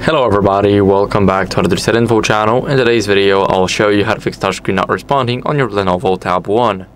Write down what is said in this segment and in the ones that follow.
Hello everybody, welcome back to another Tech Info channel. In today's video, I'll show you how to fix touchscreen not responding on your Lenovo Tab 1.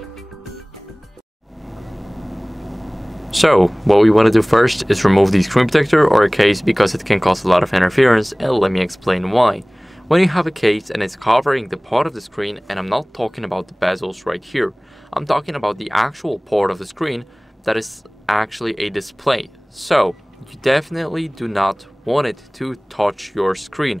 So, what we want to do first is remove the screen protector or a case because it can cause a lot of interference and let me explain why. When you have a case and it's covering the part of the screen, and I'm not talking about the bezels right here, I'm talking about the actual part of the screen that is actually a display. So, you definitely do not want it to touch your screen.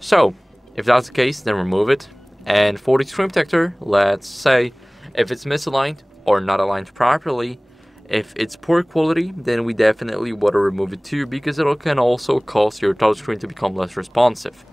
So, if that's the case, then remove it. And for the screen protector, let's say if it's misaligned or not aligned properly, if it's poor quality, then we definitely want to remove it too because it can also cause your touchscreen to become less responsive.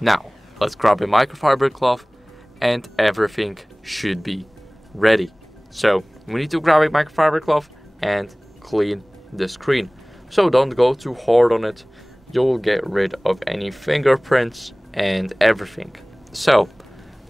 Now, let's grab a microfiber cloth and everything should be ready. So, we need to grab a microfiber cloth and clean the screen. So don't go too hard on it. You'll get rid of any fingerprints and everything. So,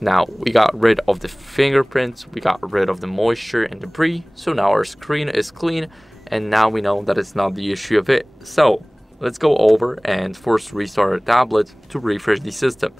now we got rid of the fingerprints, we got rid of the moisture and debris. So now our screen is clean and now we know that it's not the issue of it. So Let's go over and first restart our tablet to refresh the system.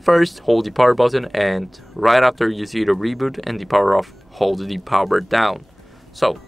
First, hold the power button and right after you see the reboot and the power off, hold the power down. So,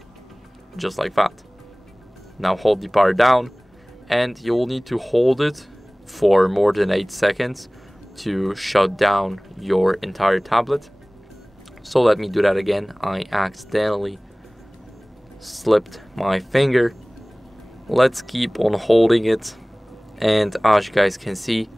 just like that. Now hold the power down and you will need to hold it for more than 8 seconds to shut down your entire tablet. So let me do that again. I accidentally slipped my finger. Let's keep on holding it. And as you guys can see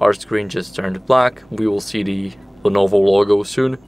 our screen just turned black. We will see the Lenovo logo soon.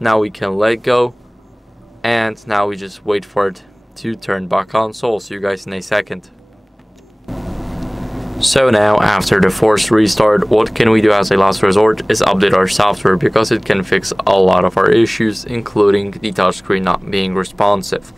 Now we can let go. And now we just wait for it to turn back on so I'll see you guys in a second. So now after the forced restart what can we do as a last resort? Is update our software because it can fix a lot of our issues including the touchscreen not being responsive.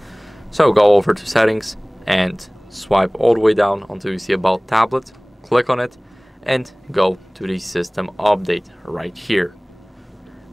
So go over to settings and swipe all the way down until you see about tablet, click on it and go to the system update right here.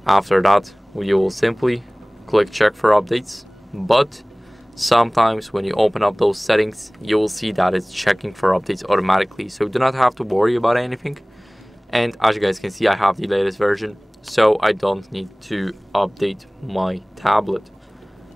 After that, you will simply click check for updates, but sometimes when you open up those settings, you will see that it's checking for updates automatically, so you do not have to worry about anything. And as you guys can see, I have the latest version, so I don't need to update my tablet.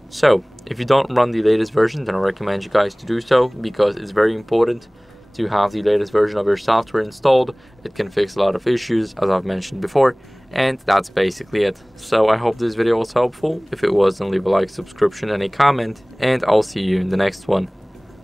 So, if you don't run the latest version, then I recommend you guys to do so because it's very important to have the latest version of your software installed. It can fix a lot of issues, as I've mentioned before, and that's basically it. So I hope this video was helpful. If it was, then leave a like, subscription, and a comment, and I'll see you in the next one.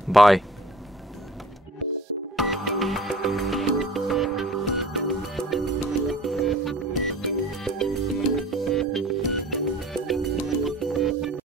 Bye.